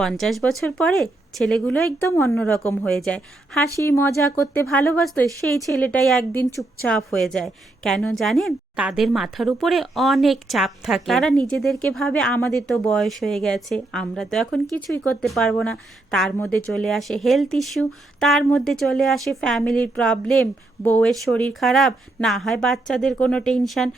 পঞ্চাশ বছর পরে ছেলেগুলো একদম অন্যরকম হয়ে যায়। হাসি, মজা করতে ভালোবাসত, সেই ছেলেটাই একদিন চুপচাপ হয়ে যায়। কেন জানেন? তাদের মাথার উপরে অনেক চাপ থাকে। তারা নিজেদেরকে ভাবে আমাদের তো বয়স হয়ে গেছে আমরা তো এখন কিছুই করতে পারব না। তার মধ্যে চলে আসে হেলথ ইস্যু তার মধ্যে চলে আসে ফ্যামিলির প্রবলেম বউয়ের শরীর খারাপ না হয় বাচ্চাদের কোনো টেনশন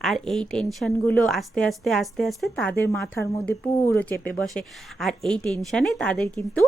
আর এই টেনশনগুলো আস্তে আস্তে আস্তে আস্তে তাদের মাথার মধ্যে পুরো চেপে বসে। আর এই টেনশানে তাদের কিন্তু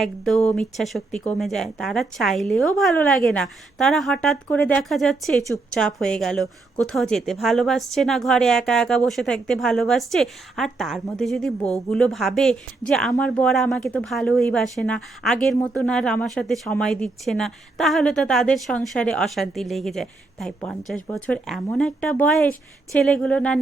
একদম ইচ্ছা শক্তি কমে যায়। তারা চাইলেও ভালো লাগে না। তারা হঠাৎ করে দেখা যাচ্ছে চুপচাপ হয়ে গেল কোথাও যেতে ভালোবাসছে না, ঘরে একা একা বসে থাকতে ভালোবাসছে। আর তার মধ্যে যদি বউগুলো ভাবে যে, আমার বর আমাকে তো ভালোই বাসে না, আগের মতন আর আমার সাথে সময় দিচ্ছে না, তাহলে তো তাদের সংসারে অশান্তি লেগে যায়। তাই পঞ্চাশ বছর এমন একটা বয়স ছেলেগুলো না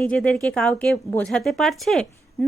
নিজেদেরকে কাউকে বোঝাতে পারছে?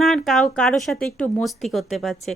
না, কাউ, কারোর সাথে একটু মস্তি করতে পারছে।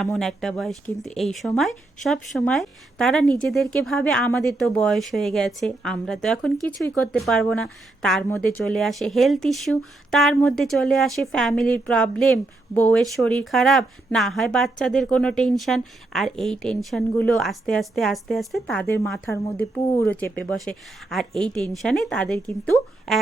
এমন একটা বয়স কিন্তু এই সময়, সব সময় তারা নিজেদেরকে ভাবে, আমাদের তো বয়স হয়ে গেছে, আমরা তো এখন কিছুই করতে পারব না। তার মধ্যে চলে আসে হেলথ ইস্যু তার মধ্যে চলে আসে ফ্যামিলির প্রবলেম বউয়ের শরীর খারাপ, না হয় বাচ্চাদের কোনো টেনশন আর এই টেনশনগুলো আস্তে আস্তে আস্তে আস্তে তাদের মাথার মধ্যে পুরো চেপে বসে। আর এই টেনশানে তাদের কিন্তু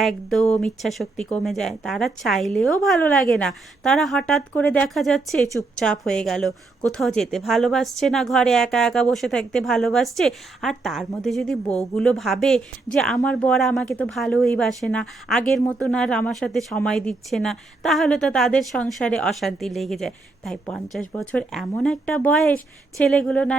একদম ইচ্ছা শক্তি কমে যায়। তারা চাইলেও ভালো লাগে না। তারা হঠাৎ করে দেখা যাচ্ছে চুপচাপ হয়ে গেল। কোথাও যেতে ভালোবাসছে না, ঘরে একা একা বসে থাকতে ভালোবাসছে। আর তার মধ্যে যদি বউগুলো ভাবে যে, আমার বর আমাকে তো ভালোই বাসে না, আগের মতন আর আমার সাথে সময় দিচ্ছে না তাহলে তো তাদের সংসারে অশান্তি লেগে যায়। তাই পঞ্চাশ বছর এমন একটা বয়স ছেলেগুলো না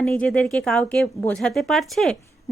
নিজেদেরকে কাউকে বোঝাতে পারছে?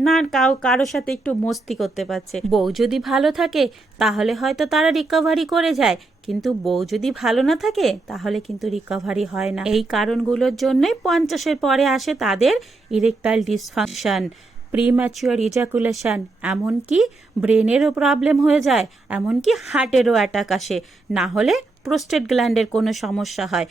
না, কাউ কারোর সাথে একটু মস্তি করতে পারছে। বউ যদি ভালো থাকে, তাহলে হয়তো তারা রিকভারি করে যায়। কিন্তু বউ যদি ভালো না থাকে, তাহলে কিন্তু রিকভারি হয় না। এই কারণগুলোর জন্যই পঞ্চাশের পরে আসে তাদের ইরেকটাইল ডিসফাংশন প্রিম্যাচুয়ার ইজাকুলেশন এমনকি ব্রেনেরও প্রবলেম হয়ে যায়, এমনকি হার্টেরও অ্যাটাক আসে। না হলে প্রোস্টেট গ্ল্যান্ডের কোনো সমস্যা হয়।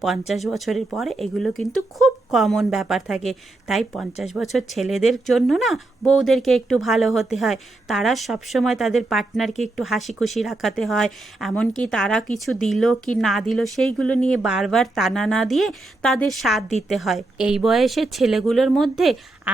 পঞ্চাশ বছরের পরে এগুলো কিন্তু খুব কমন ব্যাপার থাকে। তাই পঞ্চাশ বছর ছেলেদের জন্য না বউদেরকে একটু ভালো হতে হয়। তারা সবসময় তাদের পার্টনারকে একটু হাসি খুশি রাখাতে হয়। এমনকি তারা কিছু দিল কি না দিল সেইগুলো নিয়ে বারবার টানা না দিয়ে তাদের সাথ দিতে হয়। এই বয়সের ছেলেগুলোর মধ্যে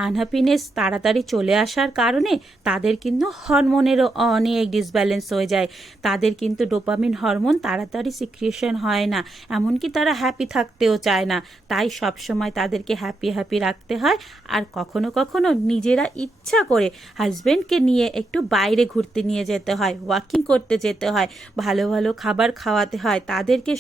আনহ্যাপিনেস তাড়াতাড়ি চলে আসার কারণে তাদের কিন্তু হরমোনেরও অনেক ডিসব্যালেন্স হয়ে যায়। তাদের কিন্তু ডোপামিন হরমোন তাড়াতাড়ি সিক্রিয়েশন হয় না। এমনকি তারা হ্যাপি থাকতেও চায় না। তাই সবসময় তাদেরকে হ্যাপি হ্যাপি রাখতে হয়। আর কখনো কখনো নিজেরা ইচ্ছা করে হাজব্যান্ডকে নিয়ে একটু বাইরে ঘুরতে নিয়ে যেতে হয় ওয়াকিং করতে যেতে হয়, ভালো ভালো খাবার খাওয়াতে হয়, তাদেরকে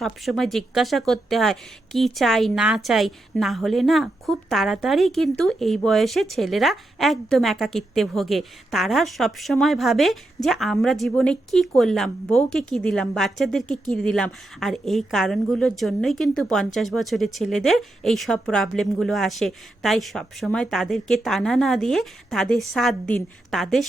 সবসময় জিজ্ঞাসা করতে হয়, কি চাই, না চাই? না হলে না খুব তাড়াতাড়ি কিন্তু এই বয়সে ছেলেরা একদম একাকিত্বে ভোগে। তারা সবসময় ভাবে যে, আমরা জীবনে কি করলাম? বউকে কি দিলাম? বাচ্চাদেরকে কি দিলাম? আর এই কারণগুলোর জন্যই কিন্তু পঞ্চাশ বছরের ছেলেদের এই সব প্রবলেমগুলো আসে। তাই সবসময় তাদেরকে টানা না দিয়ে তাদের সাথ দিন তাদের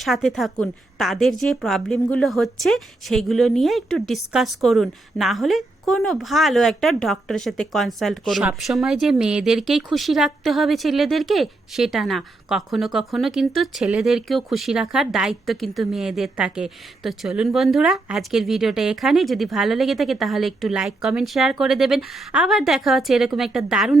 সাথে থাকুন। তাদের যে প্রবলেমগুলো হচ্ছে, সেইগুলো নিয়ে একটু ডিসকাস করুন। না হলে কোনো ভালো একটা ডক্টরের সাথে কনসাল্ট করুন। সবসময় যে মেয়েদেরকেই খুশি রাখতে হবে ছেলেদেরকে, সেটা না। কখনো কখনো কিন্তু ছেলেদেরকেও খুশি রাখার দায়িত্ব কিন্তু মেয়েদের থাকে। তো চলুন বন্ধুরা, আজকের ভিডিওটা এখানে। যদি ভালো লেগে থাকে তাহলে একটু লাইক কমেন্ট শেয়ার করে দেবেন। আবার দেখা হচ্ছে এরকম একটা দারুণ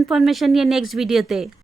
ইনফরমেশন নিয়ে নেক্সট ভিডিওতে